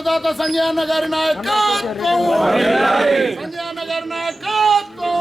అన్నదాత ప్రదాత సంజయ్ అన్న గారి నాయకత్వం. సంజయ్ అన్న గారి నాయకత్వం.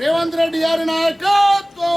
రేవంత్ రెడ్డి గారి నాయకత్వం.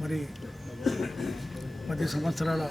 మరి పది సంవత్సరాల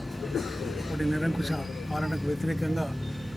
ఒకటి నిరంకుశ పాలనకు వ్యతిరేకంగా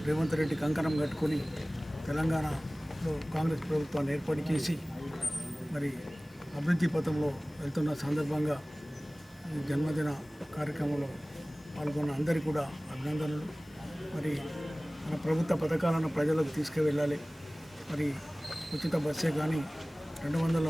రేవంత్ రెడ్డి కంకణం కట్టుకొని తెలంగాణలో కాంగ్రెస్ ప్రభుత్వాన్ని ఏర్పాటు చేసి మరి అభివృద్ధి పథంలో వెళ్తున్న సందర్భంగా ఈ జన్మదిన కార్యక్రమంలో పాల్గొన్న అందరికీ కూడా అభినందనలు. మరి మన ప్రభుత్వ పథకాలను ప్రజలకు తీసుకువెళ్ళాలి. మరి ఉచిత బస్సే కానీ రెండు వందల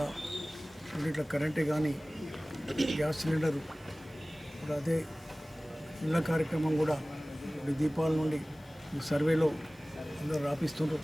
యూనిట్ల కరెంటే కానీ గ్యాస్ సిలిండరు ఇప్పుడు అదే ఇళ్ళ కార్యక్రమం కూడా ఇప్పుడు దీపాల నుండి ఈ సర్వేలో అందరూ రాపిస్తుండ్రు.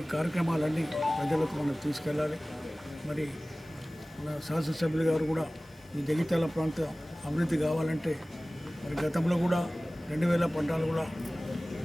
ఈ కార్యక్రమాలన్నీ ప్రజలకు మనం తీసుకెళ్ళాలి. మరి మన శాసనసభ్యులు గారు కూడా ఈ జగిత్యాల ప్రాంత అభివృద్ధి కావాలంటే మరి గతంలో కూడా రెండు వేల పద్నాలుగు కూడా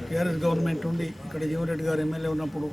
టీఆర్ఎస్ గవర్నమెంట్ ఉండి ఇక్కడ జీవన్రెడ్డి గారు ఎమ్మెల్యే ఉన్నప్పుడు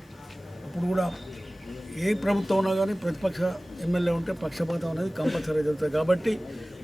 అప్పుడు కూడా ఏ ప్రభుత్వం ఉన్నా కానీ ప్రతిపక్ష ఎమ్మెల్యే ఉంటే పక్షపాతం అనేది కంపల్సరీ జరుగుతుంది. కాబట్టి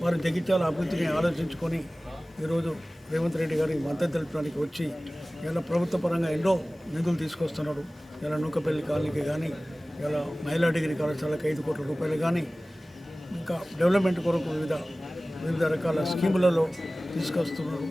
వారు జగిత్యాల అభివృద్ధిని ఆలోచించుకొని ఈరోజు రేవంత్ రెడ్డి గారి మద్దతు తెలపడానికి వచ్చి ఇలా ప్రభుత్వ పరంగా ఎన్నో నిధులు తీసుకొస్తున్నాడు ఇలా నూకపల్లి కాలనీకి కానీ ఇలా మహిళా డిగ్రీ కళాశాలకు ఐదు కోట్ల రూపాయలు కానీ ఇంకా డెవలప్మెంట్ కొరకు వివిధ వివిధ రకాల స్కీములలో తీసుకొస్తున్నారు.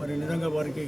మరి నిజంగా వారికి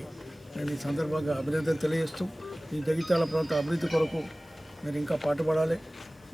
నేను ఈ సందర్భంగా అభినందన తెలియజేస్తూ ఈ జగిత్యాల ప్రాంత అభివృద్ధి కొరకు మీరు ఇంకా పాటుపడాలి.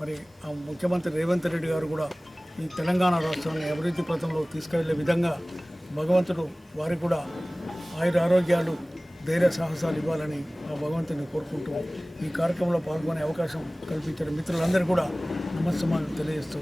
మరి ఆ ముఖ్యమంత్రి రేవంత్ రెడ్డి గారు కూడా ఈ తెలంగాణ రాష్ట్రాన్ని అభివృద్ధి పథంలో తీసుకెళ్ళే విధంగా భగవంతుడు వారికి కూడా ఆయుర ఆరోగ్యాలు ధైర్య సాహసాలు ఇవ్వాలని ఆ భగవంతుని కోరుకుంటూ ఈ కార్యక్రమంలో పాల్గొనే అవకాశం కల్పించిన మిత్రులందరూ కూడా నమస్సమాన్ని తెలియజేస్తూ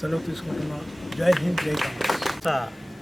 సెలవు తీసుకుంటున్నా. జై హింద్ జై కాంగ్రెస్.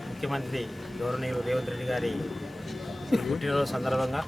ముఖ్యమంత్రి గౌరవనీయులు రేవంత్ రెడ్డి గారి పుట్టినరోజు సందర్భంగా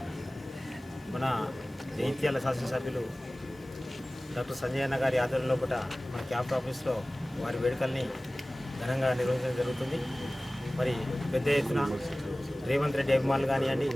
మన జైత్యాల శాసనసభ్యులు డాక్టర్ సంజయ్ అన్న గారి ఆధ్వర్యంలో పూట మన క్యాంప్ ఆఫీస్లో వారి వేడుకల్ని ఘనంగా నిర్వహించడం జరుగుతుంది. మరి పెద్ద ఎత్తున రేవంత్ రెడ్డి అభిమానులు కానివ్వండి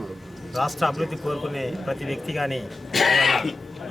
రాష్ట్ర అభివృద్ధి కోరుకునే ప్రతి వ్యక్తి కానీ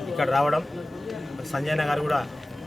ఇక్కడ రావడం. మరి సంజయ్ గారు కూడా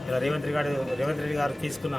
ఇలా రేవంత్ రెడ్డి గారు రేవంత్ రెడ్డి గారు తీసుకున్న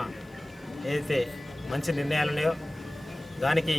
ఏదైతే మంచి నిర్ణయాలు ఉన్నాయో దానికి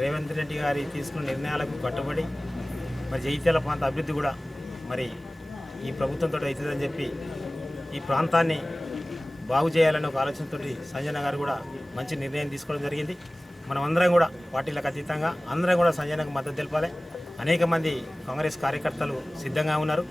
రేవంత్ రెడ్డి గారి తీసుకున్న నిర్ణయాలకు కట్టుబడి మరి జైత్యాల ప్రాంత అభివృద్ధి కూడా మరి ఈ ప్రభుత్వంతో అవుతుందని చెప్పి ఈ ప్రాంతాన్ని బాగు చేయాలనే ఒక ఆలోచనతో సంజయన గారు కూడా మంచి నిర్ణయం తీసుకోవడం జరిగింది. మనం అందరం కూడా పార్టీలకు అతీతంగా అందరం కూడా సంజయనకు మద్దతు తెలపాలి. అనేక మంది కాంగ్రెస్ కార్యకర్తలు సిద్ధంగా ఉన్నారు.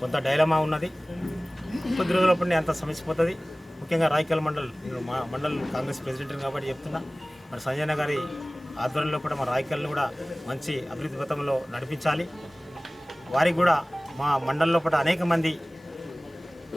కొంత డైలమా ఉన్నది. కొద్ది రోజులప్పుడు అంత సమస్యపోతుంది ముఖ్యంగా రాయకల్ మండల్ మా మండల్ కాంగ్రెస్ ప్రెసిడెంట్ కాబట్టి చెప్తున్నా. మరి సంజయన గారి ఆధ్వర్యంలో కూడా మా రాయకల్ని కూడా మంచి అభివృద్ధి పథంలో నడిపించాలి. వారికి కూడా మా మండలంలో కూడా అనేక మంది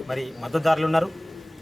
మరి మద్దతుదారులు ఉన్నారు.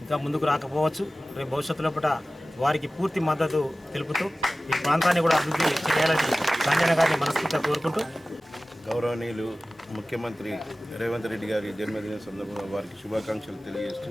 ఇంకా ముందుకు రాకపోవచ్చు. రేపు భవిష్యత్తులో కూడా వారికి పూర్తి మద్దతు తెలుపుతూ ఈ ప్రాంతాన్ని కూడా అభివృద్ధి చేయాలని సంజన గారిని మనస్ఫూర్తిగా కోరుకుంటూ గౌరవనీయులు ముఖ్యమంత్రి రేవంత్ రెడ్డి గారి జన్మదిన సందర్భంగా వారికి శుభాకాంక్షలు తెలియజేస్తూ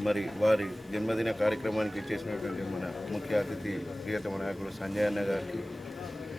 మరి వారి జన్మదిన కార్యక్రమానికి చేసినటువంటి మన ముఖ్య అతిథి ప్రియతమ నాయకుడు సంజయ్ అన్న గారికి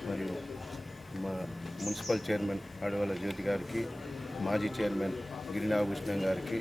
మరియు మా మున్సిపల్ చైర్మన్ అడవల జ్యోతి గారికి మాజీ చైర్మన్ గిరినాభూషణం గారికి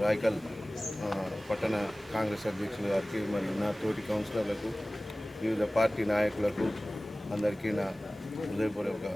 రాయకల్ పట్టణ కాంగ్రెస్ అధ్యక్షులు గారికి మరియు నా తోటి కౌన్సిలర్లకు వివిధ పార్టీ నాయకులకు అందరికీ నా హృదయపూర్వక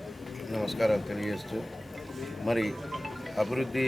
నమస్కారాలు తెలియజేస్తూ మరి అభివృద్ధి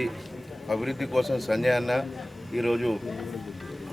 అభివృద్ధి కోసం సంజయ్ అన్న ఈరోజు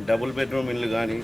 డబుల్ బెడ్రూమ్ ఇల్లు కానీ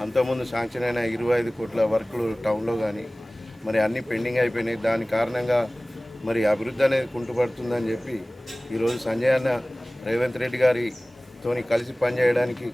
అంతకుముందు శాంక్షన్ అయిన ఇరవై ఐదు కోట్ల వర్కులు టౌన్లో కానీ మరి అన్నీ పెండింగ్ అయిపోయినాయి. దాని కారణంగా మరి అభివృద్ధి అనేది కుంటుపడుతుందని చెప్పి ఈరోజు సంజయ్ అన్న రేవంత్ రెడ్డి గారి గారితోని కలిసి పనిచేయడానికి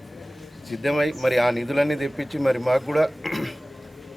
సిద్ధమై మరి ఆ నిధులన్నీ తెప్పించి మరి మాకు కూడా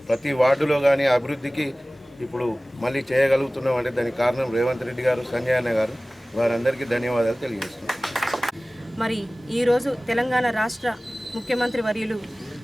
ప్రతి వార్డులో కానీ అభివృద్ధికి ఇప్పుడు మళ్ళీ చేయగలుగుతున్నాం అంటే దానికి కారణం రేవంత్ రెడ్డి గారు సంజయ్ అన్న గారు. వారందరికీ ధన్యవాదాలు తెలియజేస్తున్నాను మరి ఈరోజు తెలంగాణ రాష్ట్ర ముఖ్యమంత్రి వర్యులు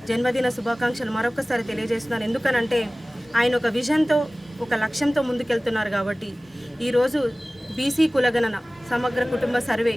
జన్మదిన శుభాకాంక్షలు మరొకసారి తెలియజేస్తున్నాను ఎందుకనంటే ఆయన ఒక విజన్తో ఒక లక్ష్యంతో ముందుకెళ్తున్నారు కాబట్టి ఈరోజు బీసీ కులగణన సమగ్ర కుటుంబ సర్వే.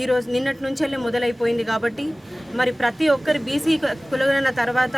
ఈరోజు నిన్నటి నుంచెల్లే మొదలైపోయింది కాబట్టి మరి ప్రతి ఒక్కరి బీసీ కులగణన తర్వాత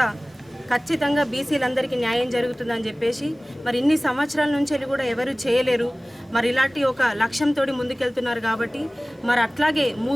ఖచ్చితంగా బీసీలందరికీ న్యాయం జరుగుతుందని చెప్పేసి మరి ఇన్ని సంవత్సరాల నుంచి వెళ్ళి కూడా ఎవరు చేయలేరు. మరి ఇలాంటి ఒక లక్ష్యంతో ముందుకెళ్తున్నారు కాబట్టి మరి అట్లాగే మూ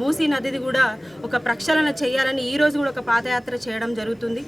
మూసీ నదిది కూడా ఒక ప్రక్షాళన చేయాలని ఈరోజు కూడా ఒక పాదయాత్ర చేయడం జరుగుతుంది.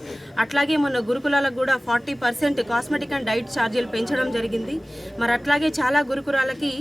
అట్లాగే మొన్న గురుకులాలకు కూడా forty percent cosmetic and diet ఛార్జీలు పెంచడం జరిగింది. మరి అట్లాగే చాలా గురుకులాలకి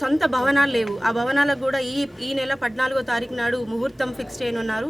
సొంత భవనాలు లేవు. ఆ భవనాలకు కూడా ఈ ఈ నెల పద్నాలుగో తారీఖు నాడు ముహూర్తం ఫిక్స్ చేయనున్నారు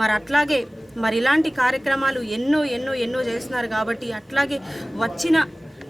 మరి అట్లాగే మరి ఇలాంటి కార్యక్రమాలు ఎన్నో ఎన్నో ఎన్నో చేస్తున్నారు కాబట్టి అట్లాగే వచ్చిన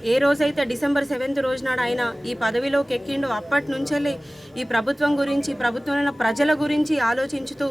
ఏ రోజైతే డిసెంబర్ సెవెంత్ రోజునాడు ఆయన ఈ పదవిలోకి ఎక్కిండో అప్పటి నుంచెల్లి ఈ ప్రభుత్వం గురించి ప్రభుత్వంలో ప్రజల గురించి ఆలోచించుతూ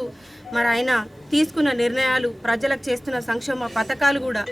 మరి ఆయన తీసుకున్న నిర్ణయాలు ప్రజలకు చేస్తున్న సంక్షేమ పథకాలు కూడా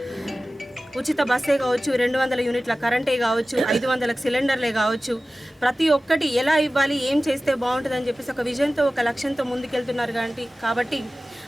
ఉచిత బస్సే కావచ్చు రెండు వందల యూనిట్ల కరెంటే కావచ్చు ఐదు వందలకు సిలిండర్లే కావచ్చు ప్రతి ఒక్కటి ఎలా ఇవ్వాలి ఏం చేస్తే బాగుంటుందని చెప్పేసి ఒక విజయంతో ఒక లక్ష్యంతో ముందుకెళ్తున్నారు కాబట్టి కాబట్టి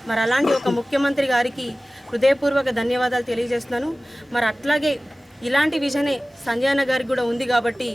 మరి అలాంటి ఒక ముఖ్యమంత్రి గారికి హృదయపూర్వక ధన్యవాదాలు తెలియజేస్తున్నాను. మరి అట్లాగే ఇలాంటి విజనే సంజయన గారికి కూడా ఉంది కాబట్టి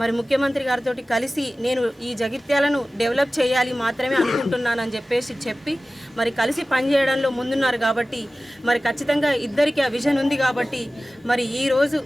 మరి ముఖ్యమంత్రి గారితో కలిసి నేను ఈ జగిత్యాలను డెవలప్ చేయాలి మాత్రమే అనుకుంటున్నానని చెప్పేసి చెప్పి మరి కలిసి పనిచేయడంలో ముందున్నారు కాబట్టి మరి ఖచ్చితంగా ఇద్దరికి ఆ విజన్ ఉంది కాబట్టి మరి ఈరోజు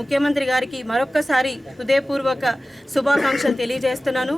ముఖ్యమంత్రి గారికి మరొక్కసారి హృదయపూర్వక శుభాకాంక్షలు తెలియజేస్తున్నాను.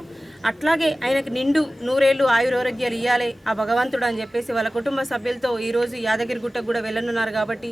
అట్లాగే ఆయనకు నిండు నూరేళ్ళు ఆయురారోగ్యాలు ఇవ్వాలి ఆ భగవంతుడు అని చెప్పేసి వాళ్ళ కుటుంబ సభ్యులతో ఈరోజు యాదగిరిగుట్టకు కూడా వెళ్ళనున్నారు కాబట్టి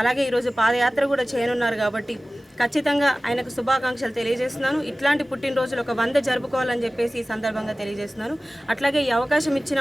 అలాగే ఈరోజు పాదయాత్ర కూడా చేయనున్నారు కాబట్టి ఖచ్చితంగా ఆయనకు శుభాకాంక్షలు తెలియజేస్తున్నాను. ఇట్లాంటి పుట్టినరోజులు ఒక వంద జరుపుకోవాలని చెప్పేసి ఈ సందర్భంగా తెలియజేస్తున్నాను. అట్లాగే ఈ అవకాశం ఇచ్చిన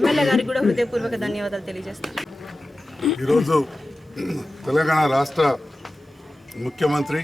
ఎమ్మెల్యే గారికి కూడా హృదయపూర్వక ధన్యవాదాలు తెలియజేస్తున్నాను. ఈరోజు తెలంగాణ రాష్ట్ర ముఖ్యమంత్రి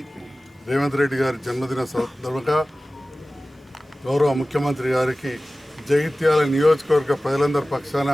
రేవంత్ రెడ్డి గారి జన్మదిన సందర్భంగా గౌరవ ముఖ్యమంత్రి గారికి జగిత్యాల నియోజకవర్గ ప్రజలందరి పక్షాన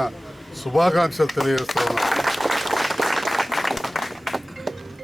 శుభాకాంక్షలు తెలియజేస్తున్నాను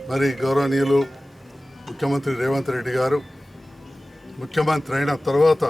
మరి గౌరవనీయులు ముఖ్యమంత్రి రేవంత్ రెడ్డి గారు ముఖ్యమంత్రి అయిన తర్వాత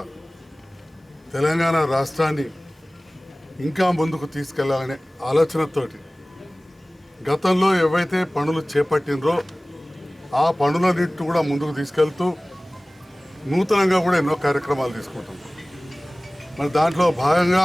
తెలంగాణ రాష్ట్రాన్ని ఇంకా ముందుకు తీసుకెళ్ళాలనే ఆలోచనతోటి గతంలో ఏవైతే పనులు చేపట్టినరో ఆ పనులన్నింటిని కూడా ముందుకు తీసుకెళ్తూ నూతనంగా కూడా ఎన్నో కార్యక్రమాలు తీసుకుంటాం మరి దాంట్లో భాగంగా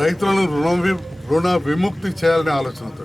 రైతులను రుణ రుణ విముక్తి చేయాలనే ఆలోచనతో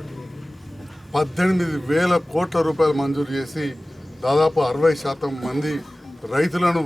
పద్దెనిమిది వేల కోట్ల రూపాయలు మంజూరు చేసి దాదాపు అరవై శాతం మంది రైతులను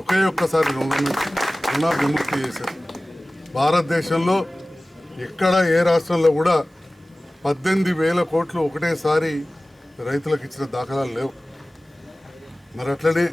ఒకే ఒక్కసారి రుణ విముక్తి చేశారు. భారతదేశంలో ఎక్కడ ఏ రాష్ట్రంలో కూడా పద్దెనిమిది వేల కోట్లు ఒకటేసారి రైతులకు ఇచ్చిన దాఖలాలు లేవు. మరి అట్లనే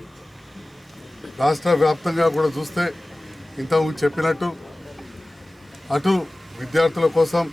రాష్ట్ర వ్యాప్తంగా కూడా చూస్తే ఇంతకుముందు చెప్పినట్టు అటు విద్యార్థుల కోసం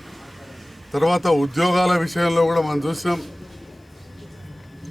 తర్వాత ఉద్యోగాల విషయంలో కూడా మనం చూసినాం.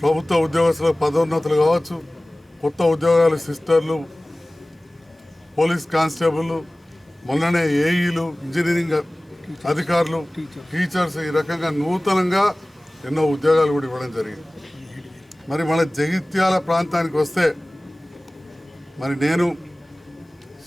ప్రభుత్వ ఉద్యోగస్తులకు పదోన్నతులు కావచ్చు కొత్త ఉద్యోగాలు సిస్టర్లు పోలీస్ కానిస్టేబుల్ మొన్ననే ఏఈలు ఇంజనీరింగ్ అధికారులు టీచర్స్ ఈ రకంగా నూతనంగా ఎన్నో ఉద్యోగాలు కూడా ఇవ్వడం జరిగింది. మరి మన జగిత్యాల ప్రాంతానికి వస్తే మరి నేను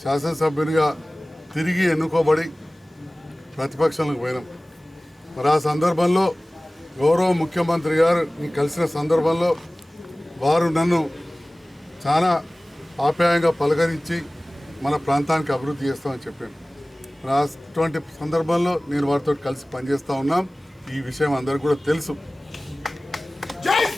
శాసనసభ్యునిగా తిరిగి ఎన్నుకోబడి ప్రతిపక్షాలకు పోయినాం. మరి ఆ సందర్భంలో గౌరవ ముఖ్యమంత్రి గారు కలిసిన సందర్భంలో వారు నన్ను చాలా ఆప్యాయంగా పలకరించి మన ప్రాంతానికి అభివృద్ధి చేస్తామని చెప్పాను మరి అటువంటి సందర్భంలో నేను వారితో కలిసి పనిచేస్తూ ఉన్నాం. ఈ విషయం అందరికీ కూడా తెలుసు.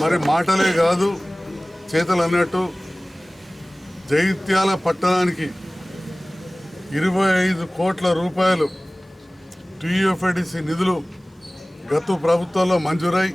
మరి మాటలే కాదు చేతలు అన్నట్టు జైత్యాల పట్టణానికి ఇరవై ఐదు కోట్ల రూపాయలు టీఎఫ్ఐడిసి నిధులు గత ప్రభుత్వంలో మంజూరై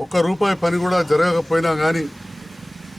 ఒక్క రూపాయి పని కూడా జరగకపోయినా కానీ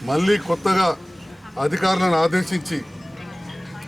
మళ్ళీ కొత్తగా అధికారులను ఆదేశించి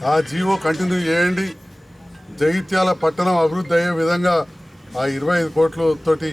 ఆ జీవో కంటిన్యూ చేయండి. జగిత్యాల పట్టణం అభివృద్ధి అయ్యే విధంగా ఆ ఇరవై ఐదు కోట్లతోటి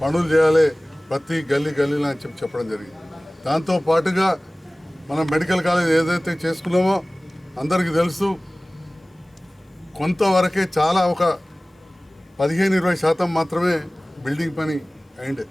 పనులు చేయాలి ప్రతి గల్లీ గల్లీలో అని చెప్పి చెప్పడం జరిగింది. దాంతో పాటుగా మనం మెడికల్ కాలేజ్ ఏదైతే చేసుకున్నామో అందరికీ తెలుసు కొంతవరకే చాలా ఒక పదిహేను ఇరవై శాతం మాత్రమే బిల్డింగ్ పని అయిండే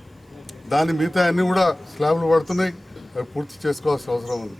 దాని మిగతా అన్నీ కూడా స్లాబ్లు పడుతున్నాయి. అవి పూర్తి చేసుకోవాల్సిన అవసరం ఉంది.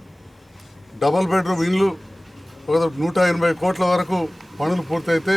డబల్ బెడ్రూమ్ ఇండ్లు ఒక నూట ఎనభై కోట్ల వరకు పనులు పూర్తయితే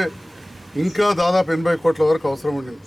ఇంకా దాదాపు ఎనభై కోట్ల వరకు అవసరం ఉండింది.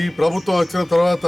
ఈ ప్రభుత్వం వచ్చిన తర్వాత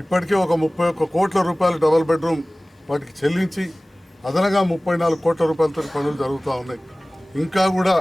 ఇప్పటికే ఒక ముప్పై ఒక్క కోట్ల రూపాయలు డబల్ బెడ్రూమ్ వాటికి చెల్లించి అదనంగా ముప్పై నాలుగు కోట్ల రూపాయలతో పనులు జరుగుతూ ఉన్నాయి. ఇంకా కూడా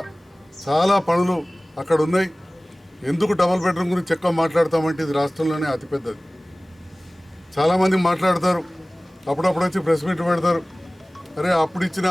చాలా పనులు అక్కడ ఉన్నాయి. ఎందుకు డబల్ బెడ్రూమ్ గురించి ఎక్కువ మాట్లాడతామంటే ఇది రాష్ట్రంలోనే అతిపెద్దది. చాలామంది మాట్లాడతారు. అప్పుడప్పుడు వచ్చి ప్రెస్ మీట్ పెడతారు. అరే అప్పుడు ఇచ్చిన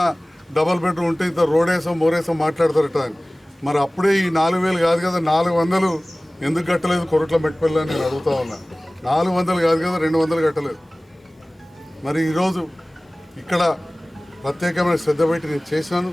డబల్ బెడ్రూమ్ ఉంటే ఇంత రోడేసం మోరేసం మాట్లాడతారట మరి అప్పుడే ఈ నాలుగు వేలు కాదు కదా నాలుగు వందలు ఎందుకు కట్టలేదు కొరట్ల మెట్టుపల్లి అని నేను అడుగుతా ఉన్నా. నాలుగు వందలు కాదు కదా రెండు వందలు కట్టలేదు. మరి ఈరోజు ఇక్కడ ప్రత్యేకమైన శ్రద్ధ పెట్టి నేను చేశాను.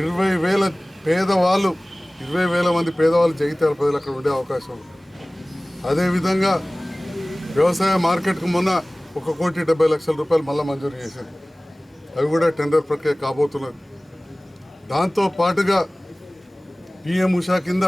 ఇరవై వేల పేదవాళ్ళు ఇరవై వేల మంది పేదవాళ్ళు జగిత్యాల ప్రజలు అక్కడ ఉండే అవకాశం ఉంది. అదేవిధంగా వ్యవసాయ మార్కెట్కు మొన్న ఒక కోటి డెబ్బై లక్షల రూపాయలు మళ్ళీ మంజూరు చేసింది అవి కూడా టెండర్ ప్రక్రియ కాబోతున్నది. దాంతో పాటుగా పిఎం ఉషా కింద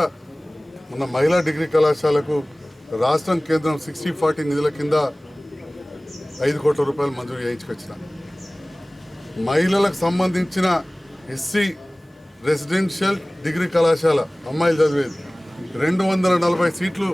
మన మహిళా డిగ్రీ కళాశాలకు రాష్ట్రం కేంద్రం సిక్స్టీ ఫార్టీ నిధుల కింద ఐదు కోట్ల రూపాయలు మంజూరు చేయించుకొచ్చిన. మహిళలకు సంబంధించిన ఎస్సీ రెసిడెన్షియల్ డిగ్రీ కళాశాల అమ్మాయిలు చదివేది. రెండు వందల నలభై సీట్లు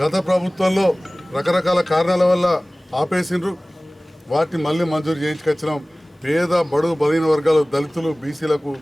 గత ప్రభుత్వంలో రకరకాల కారణాల వల్ల ఆపేసిండ్రు. వాటిని మళ్ళీ మంజూరు చేయించుకొచ్చినాం. పేద బడుగు బలహీన వర్గాలు దళితులు బీసీలకు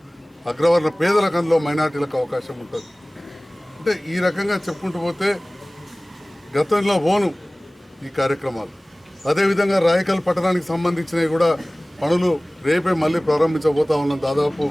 అగ్రవర్ణ పేదలకు అందులో మైనార్టీలకు అవకాశం ఉంటుంది. అంటే ఈ రకంగా చెప్పుకుంటూ పోతే గతంలో పోను ఈ కార్యక్రమాలు. అదేవిధంగా రాయకల్ పట్టణానికి సంబంధించినవి కూడా పనులు రేపే మళ్ళీ ప్రారంభించబోతా ఉన్నాం దాదాపు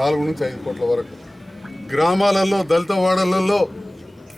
నాలుగు నుంచి ఐదు కోట్ల వరకు. గ్రామాలలో దళిత వాడలలో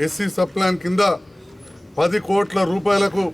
ఎస్సీ సబ్ ప్లాన్ కింద పది కోట్ల రూపాయలకు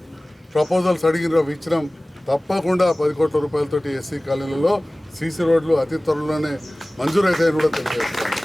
ప్రపోజల్స్ అడిగిన ఇచ్చినాం తప్పకుండా పది కోట్ల రూపాయలతోటి ఎస్సీ కాలనీలలో సీసీ రోడ్లు అతి త్వరలోనే మంజూరు అవుతాయని కూడా తెలియజేస్తున్నాం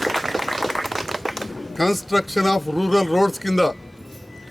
కన్స్ట్రక్షన్ ఆఫ్ రూరల్ రోడ్స్ కింద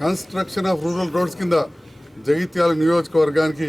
కన్స్ట్రక్షన్ ఆఫ్ రూరల్ రోడ్స్ కింద జగిత్యాల నియోజకవర్గానికి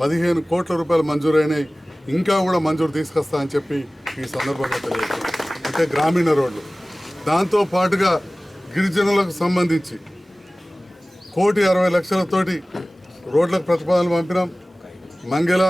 పదిహేను కోట్ల రూపాయలు మంజూరైనాయి. ఇంకా కూడా మంజూరు తీసుకొస్తా అని చెప్పి ఈ సందర్భంగా తెలియజేస్తాం అంటే గ్రామీణ రోడ్లు. దాంతో పాటుగా గిరిజనులకు సంబంధించి కోటి అరవై లక్షలతోటి రోడ్లకు ప్రతిపాదనలు పంపినాం. మంగళ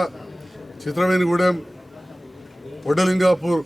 చిత్రవేణిగూడెం వడ్డలింగాపూర్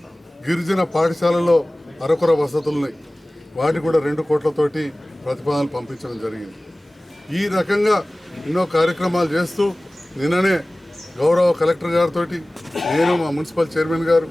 గిరిజన పాఠశాలలో అరకొర వసతులు వాటిని వాటి కూడా రెండు కోట్లతోటి ప్రతిపాదనలు పంపించడం జరిగింది. ఈ రకంగా ఎన్నో కార్యక్రమాలు చేస్తూ నిన్ననే గౌరవ కలెక్టర్ గారితో నేను మా మున్సిపల్ చైర్మన్ గారు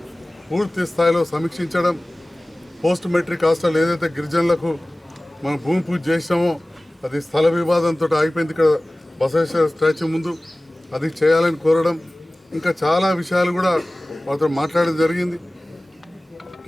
పూర్తి స్థాయిలో సమీక్షించడం పోస్ట్ మెట్రిక్ హాస్టల్ ఏదైతే గిరిజనులకు మనం భూమి పూజ చేసామో అది స్థల వివాదంతో ఆగిపోయింది. ఇక్కడ బసవేశ్వర స్టాచ్యూ ముందు అది చేయాలని కోరడం ఇంకా చాలా విషయాలు కూడా వాళ్ళతో మాట్లాడడం జరిగింది.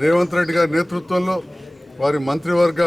రేవంత్ రెడ్డి గారి నేతృత్వంలో వారి మంత్రివర్గ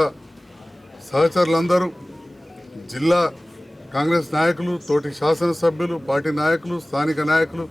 సహచరులందరూ జిల్లా కాంగ్రెస్ నాయకులు తోటి శాసనసభ్యులు పార్టీ నాయకులు స్థానిక నాయకులు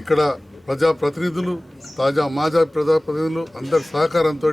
ఇక్కడ ప్రజాప్రతినిధులు తాజా మాజా ప్రజాప్రతినిధులు అందరి సహకారంతో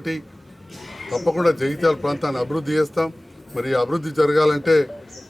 తప్పకుండా జగిత్యాల ప్రాంతాన్ని అభివృద్ధి చేస్తాం. మరి అభివృద్ధి జరగాలంటే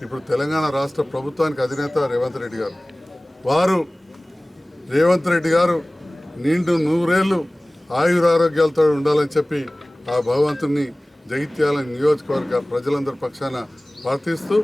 ఇప్పుడు తెలంగాణ రాష్ట్ర ప్రభుత్వానికి అధినేత రేవంత్ రెడ్డి గారు. వారు రేవంత్ రెడ్డి గారు నిండు ఆయుర ఆయురారోగ్యాలతో ఉండాలని చెప్పి ఆ భగవంతుని జగిత్యాల నియోజకవర్గ ప్రజలందరి పక్షాన ప్రార్థిస్తూ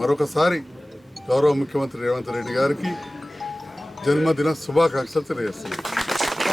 మరొకసారి గౌరవ ముఖ్యమంత్రి రేవంత్ రెడ్డి గారికి జన్మదిన శుభాకాంక్షలు తెలియజేస్తున్నాను.